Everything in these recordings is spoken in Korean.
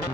네,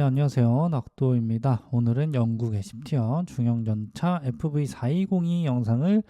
안녕하세요. 낙도입니다. 오늘은 영국의 10티어 중형전차 FV4202 영상을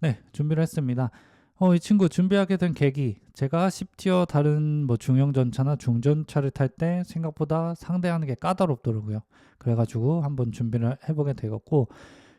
네, 준비를 했습니다. 어, 이 친구 준비하게 된 계기, 제가 10티어 다른 뭐 중형전차나 중전차를 탈 때 생각보다 상대하는 게 까다롭더라고요. 그래가지고 한번 준비를 해보게 되었고,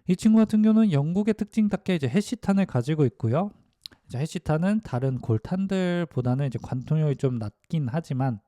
이 친구 같은 경우는 영국의 특징답게 이제 해시탄을 가지고 있고요. 이제 해시탄은 다른 골탄들보다는 이제 관통력이 좀 낮긴 하지만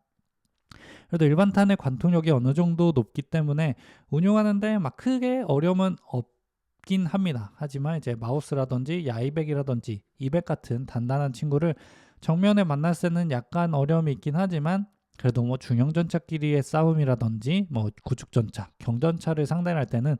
그래도 일반 탄의 관통력이 어느 정도 높기 때문에 운용하는데 막 크게 어려움은 없 긴 합니다. 하지만 이제 마우스라든지 야이백이라든지 이백 같은 단단한 친구를 정면에 만날 때는 약간 어려움이 있긴 하지만 그래도 뭐 중형 전차끼리의 싸움이라든지 뭐 구축 전차, 경전차를 상대할 때는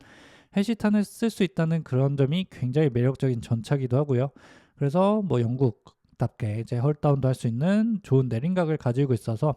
해시탄을 쓸 수 있다는 그런 점이 굉장히 매력적인 전차기도 하고요. 그래서 뭐 영국답게 이제 헐다운도 할 수 있는 좋은 내림각을 가지고 있어서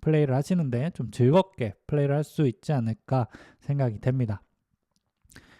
플레이를 하시는데 좀 즐겁게 플레이를 할 수 있지 않을까 생각이 됩니다.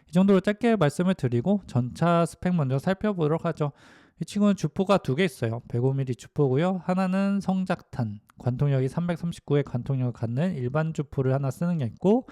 이 정도로 짧게 말씀을 드리고 전차 스펙 먼저 살펴보도록 하죠. 이 친구는 주포가 두 개 있어요. 105mm 주포고요. 하나는 성작탄, 관통력이 339의 관통력을 갖는 일반 주포를 하나 쓰는 게 있고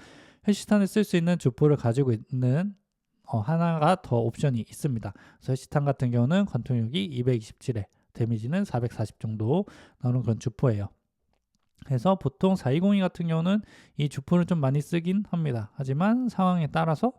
해시탄을 쓸수 있는 주포를 가지고 있는 어, 하나가 더 옵션이 있습니다. 그래서 해시탄 같은 경우는 관통력이 227에 데미지는 440 정도 나오는 그런 주포예요. 그래서 보통 4202 같은 경우는 이 주포를 좀 많이 쓰긴 합니다. 하지만 상황에 따라서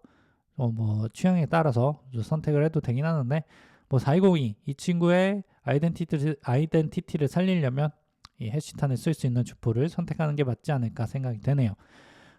어 뭐 취향에 따라서 선택을 해도 되긴 하는데 뭐 4202, 이 친구의 아이덴티티를, 아이덴티티를 살리려면 이 해시탄을 쓸 수 있는 주포를 선택하는 게 맞지 않을까 생각이 되네요.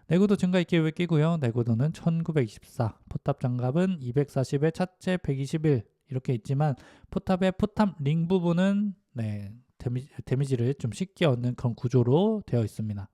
내구도 증가 있게 끼고요. 내구도는 1924, 포탑 장갑은 240에 차체 121 이렇게 있지만 포탑의 포탑 링 부분은 네, 데미지, 데미지를 좀 쉽게 얻는 그런 구조로 되어 있습니다.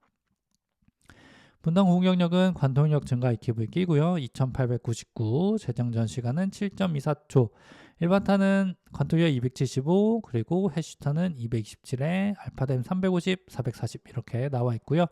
분당 공격력은 관통력 증가 이킵을 끼고요. 2899, 재장전 시간은 7.24초, 일반탄은 관통력 275, 그리고 해시탄은 227에 알파뎀 350, 440 이렇게 나와 있고요.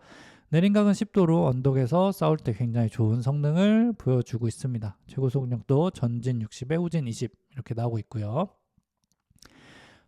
내림각은 10도로 언덕에서 싸울 때 굉장히 좋은 성능을 보여주고 있습니다. 최고 속력도 전진 60에 후진 20 이렇게 나오고 있고요.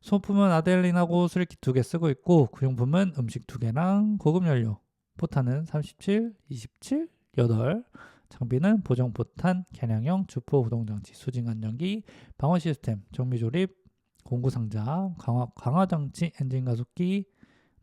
소품은 아델린하고 수리킷 두 개 쓰고 있고 구용품은 음식 두 개랑 고급 연료 포탄은 37, 27, 8 장비는 보정 포탄, 개량형 주포 우동장치, 수직 안정기, 방어 시스템, 정비 조립, 공구 상자, 강화 강화 장치, 엔진 가속기,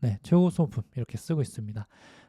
네 최고 소품 이렇게 쓰고 있습니다.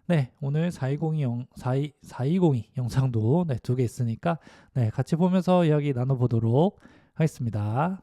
네 오늘 4202 영, 42, 4202 영상도 네, 두 개 있으니까 네 같이 보면서 이야기 나눠보도록 하겠습니다.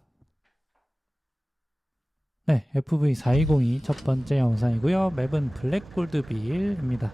네, FV4202 첫 번째 영상이고요. 맵은 블랙골드빌입니다.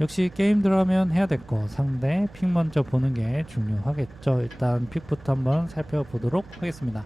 역시 게임 들어가면 해야 될 거 상대 픽 먼저 보는 게 중요하겠죠. 일단 픽부터 한번 살펴보도록 하겠습니다.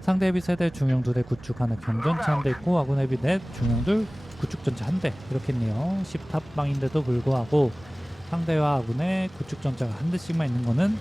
상대 헤비 세대 중형 두대 구축 하나 경전차 한대 있고 아군 헤비 넷 중형 둘 구축 전차 한대 이렇게 있네요. 10탑방인데도 불구하고 상대와 아군의 구축 전차가 한 대씩만 있는 거는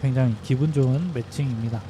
굉장히 기분 좋은 매칭입니다.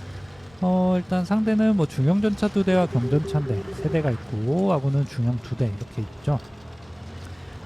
어 일단 상대는 뭐 중형 전차 두 대와 경전차 한 대, 세 대가 있고 아군은 중형 두 대 이렇게 있죠.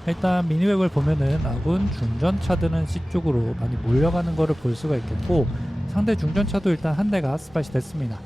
일단 미니맵을 보면은 아군 중전차들은 C 쪽으로 많이 몰려가는 거를 볼 수가 있겠고 상대 중전차도 일단 한 대가 스팟이 됐습니다.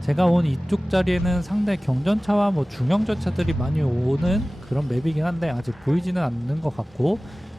제가 온 이쪽 자리에는 상대 경전차와 뭐 중형 전차들이 많이 오는 그런 맵이긴 한데 아직 보이지는 않는 것 같고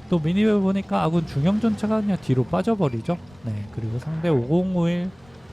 또 미니맵 보니까 아군 중형 전차가 그냥 뒤로 빠져버리죠. 네 그리고 상대 5051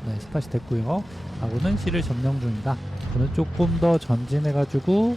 네, 스팟이 됐고요. 아군은 C를 점령 중이다. 저는 조금 더 전진해가지고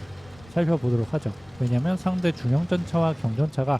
살펴보도록 하죠. 왜냐면 상대 중형 전차와 경전차가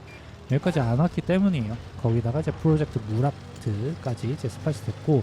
여기까지 안 왔기 때문이에요. 거기다가 이제 프로젝트 무라트까지 이제 스팟이 됐고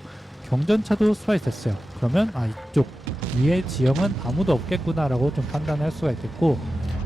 경전차도 스팟이 됐어요. 그러면 아 이쪽 위에 지형은 아무도 없겠구나라고 좀 판단할 수가 있겠고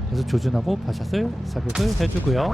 그래서 조준하고 바샷을 사격을 해주고요.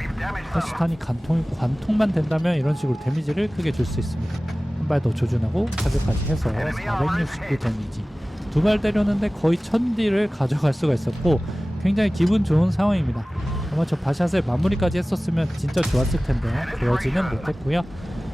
해시탄이 관통, 관통만 된다면 이런 식으로 데미지를 크게 줄 수 있습니다. 한발더 조준하고 사격까지 해서 469 데미지. 두 발 때렸는데 거의 1000딜을 가져갈 수가 있었고 굉장히 기분 좋은 상황입니다. 아마 저 바샷을 마무리까지 했었으면 진짜 좋았을 텐데 그러지는 못했고요.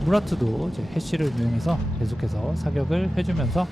무라트도 이제 해시를 이용해서 계속해서 사격을 해주면서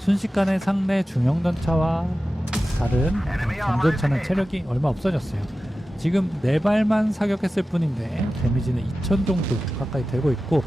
순식간에 상대 중형 전차와 다른 경전차는 체력이 얼마 없어졌어요. 지금 네 발만 사격했을 뿐인데 데미지는 2000 정도 가까이 되고 있고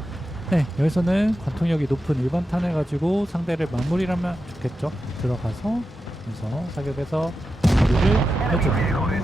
네 여기서는 관통력이 높은 일반 탄을 가지고 상대를 마무리하면 좋겠죠. 들어가서 그래서 사격에서 마무리를 해주고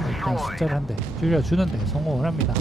일단 숫자를 한 대 줄여주는데 성공을 합니다.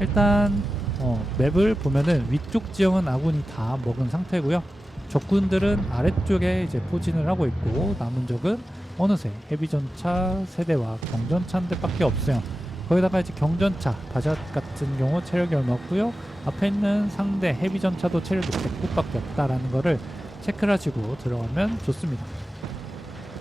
일단 어, 맵을 보면은 위쪽 지형은 아군이 다 먹은 상태고요. 적군들은 아래쪽에 이제 포진을 하고 있고 남은 적은 어느새 헤비전차 세대와 경전차 한 대밖에 없어요. 거기다가 이제 경전차 바샷 같은 경우 체력이 얼마 없고요. 앞에 있는 상대 헤비전차도 체력이 100국밖에 없다라는 거를 체크를 하시고 들어가면 좋습니다.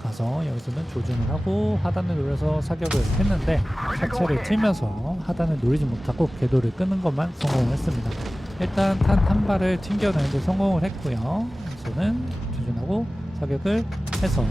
가서 여기서는 조준을 하고 하단을 노려서 사격을 했는데 차체를 튀면서 하단을 노리지 못하고 궤도를 끄는 것만 성공을 했습니다. 일단 탄 한 발을 튕겨내는데 성공을 했고요. 우선은 조준하고 사격을 해서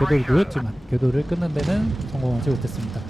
궤도를 노렸지만 궤도를 끊는 데는 성공하지 못했습니다.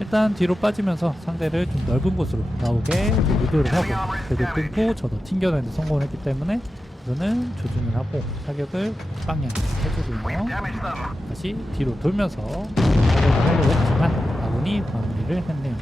일단 뒤로 빠지면서 상대를 좀 넓은 곳으로 나오게 좀 유도를 하고 궤도 끊고 저도 튕겨내는데 성공을 했기 때문에 우선은 조준을 하고 사격을 방향 해주고요. 다시 뒤로 돌면서 사격을 하려고 했지만 아군이 마무리를 했네요.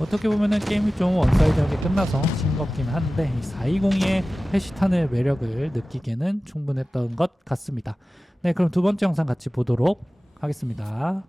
어떻게 보면은 게임이 좀 원사이드하게 끝나서 싱겁긴 한데 이 4202의 패시탄의 매력을 느끼기에는 충분했던 것 같습니다. 네, 그럼 두 번째 영상 같이 보도록 하겠습니다.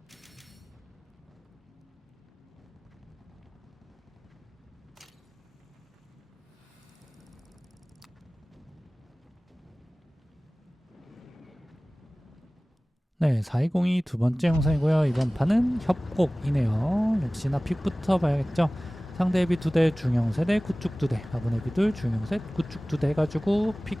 네, 4202 두 번째 영상이고요. 이번 판은 협곡이네요. 역시나 픽부터 봐야겠죠. 상대 헤비 두 대, 중형 세 대, 구축 두 대, 아군 헤비 둘, 중형 셋, 구축 두 대 해가지고 픽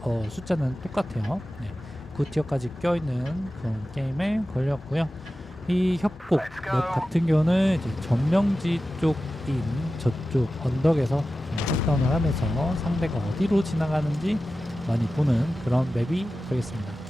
어, 숫자는 똑같아요. 네, 9티어까지 껴있는 그런 게임에 걸렸고요. 이 협곡 맵 같은 경우는 이제 점령지 쪽인 저쪽 언덕에서 લોક다운을 하면서 상대가 어디로 지나가는지 많이 보는 그런 맵이 되겠습니다.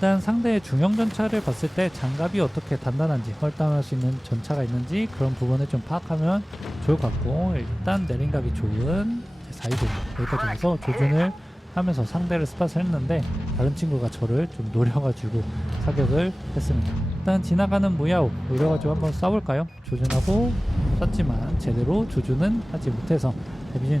일단 상대의 중형 전차를 봤을 때 장갑이 어떻게 단단한지 헐다운할 수 있는 전차가 있는지 그런 부분을 좀 파악하면 좋을 것 같고 일단 내린각이 좋은 사이드 여기까지 와서 조준을 하면서 상대를 스팟을 했는데 다른 친구가 저를 좀 노려가지고 사격을 했습니다. 일단 지나가는 무야호 노려가지고 한번 쏴볼까요? 조준하고 쐈지만 제대로 조준은 하지 못해서 데미지는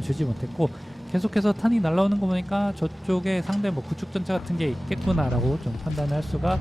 주지 못했고 계속해서 탄이 날라오는 거 보니까 저쪽에 상대 뭐 구축 전차 같은 게 있겠구나라고 좀 판단할 수가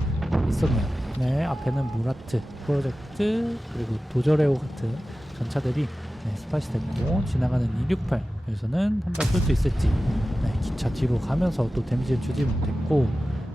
있었네요. 네, 앞에는 무라트, 프로젝트 그리고 도저레오 같은 전차들이 네, 스팟이 됐고 지나가는 268 여기서는 한 발 쏠 수 있을지 네, 기차 뒤로 가면서 또 데미지를 주지 못했고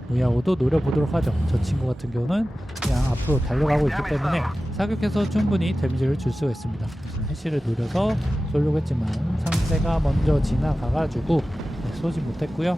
무야호도 노려보도록 하죠. 저 친구 같은 경우는 그냥 앞으로 달려가고 있기 때문에 사격해서 충분히 데미지를 줄 수가 있습니다. 그래서 해시를 노려서 쏠려고 했지만 상대가 먼저 지나가가지고 네, 쏘지 못했고요.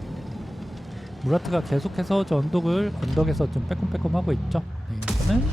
무라트가 계속해서 저 언덕을 언덕에서 좀 빼꼼빼꼼 하고 있죠. 네, 이거는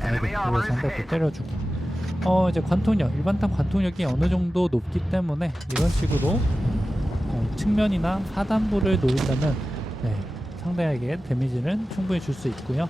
나에게 한대또 때려주고 어 이제 관통력 일반탄 관통력이 어느 정도 높기 때문에 이런 식으로 어, 측면이나 하단부를 노린다면 네, 상대에게 데미지는 충분히 줄 수 있고요.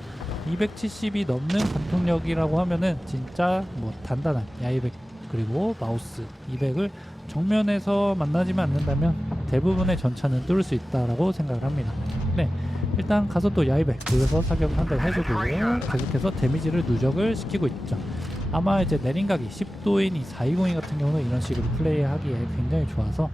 270이 넘는 관통력이라고 하면은 진짜 뭐 단단한 야이백 그리고 마우스 200을 정면에서 만나지만 않는다면 대부분의 전차는 뚫을 수 있다라고 생각을 합니다. 네, 일단 가서 또 야이백 그래서 사격 한대 해주고 계속해서 데미지를 누적을 시키고 있죠. 아마 이제 내린각이 10도인 이 4202 같은 경우는 이런 식으로 플레이하기에 굉장히 좋아서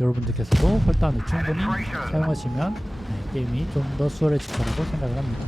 여러분들께서도 헐단을 충분히 사용하시면 네, 게임이 좀 더 수월해질 거라고 생각을 합니다.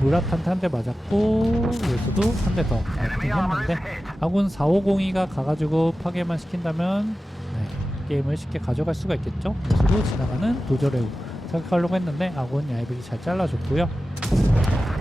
무라탄테 한대 맞았고 여기서도 한 대 더 맞긴 했는데 아군 4502가 가가지고 파괴만 시킨다면 네, 게임을 쉽게 가져갈 수가 있겠죠. 여기서도 지나가는 도저레우 사격하려고 했는데 아군 야이백이 잘 잘라줬고요.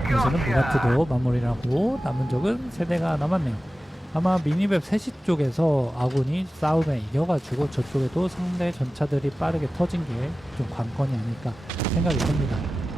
여기서는 무라트도 마무리를 하고 남은 적은 세 대가 남았네요. 아마 미니맵 3시 쪽에서 아군이 싸움에 이겨가지고 저쪽에도 상대 전차들이 빠르게 터진 게 좀 관건이 아닐까 생각이 듭니다.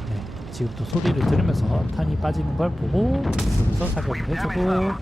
네, 지금 또 소리를 들으면서 탄이 빠지는 걸 보고 여기서 사격을 해주고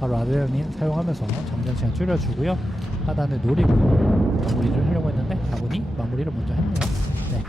바로 아드레날린 사용하면서 정전 시간 줄여주고요. 하단을 노리고 마무리를 하려고 했는데 아군이 마무리를 먼저 했네요. 네,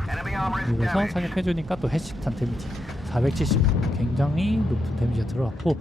그래서 사격해주니까 또 해시탄 데미지 470 굉장히 높은 데미지가 들어왔고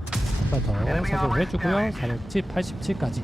한번더 소개를 해주고요. 400집, 87까지.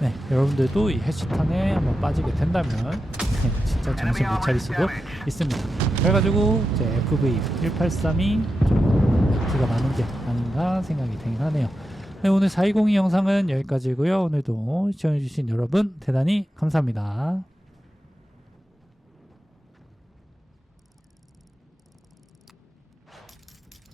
네, 여러분들도 이 해시탄에 한번 빠지게 된다면 네, 진짜 정신 못 차릴 수도 있습니다. 그래가지고 이제 FV 1832좀 인기가 많은 게 아닌가 생각이 되긴 하네요. 네, 오늘 4202 영상은 여기까지고요. 오늘도 시청해주신 여러분 대단히 감사합니다.